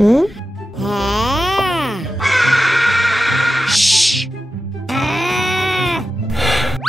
Hmm? Shh.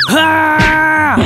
Ah!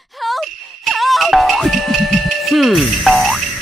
Help! Help! Hmm.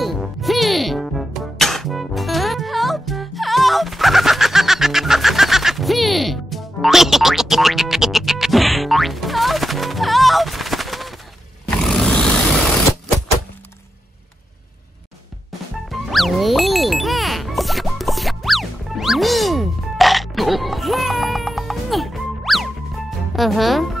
Uh-huh.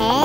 Stop!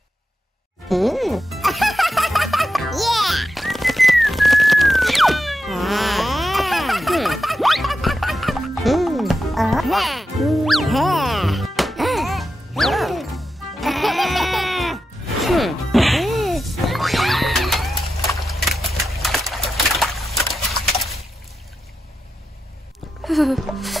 흐흐흐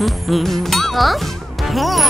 huh? Huh?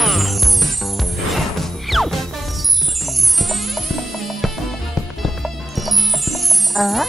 Huh?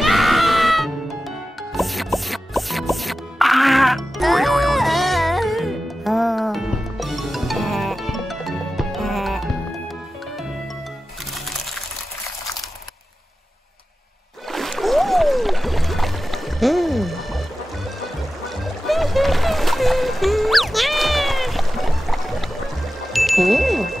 Ooh.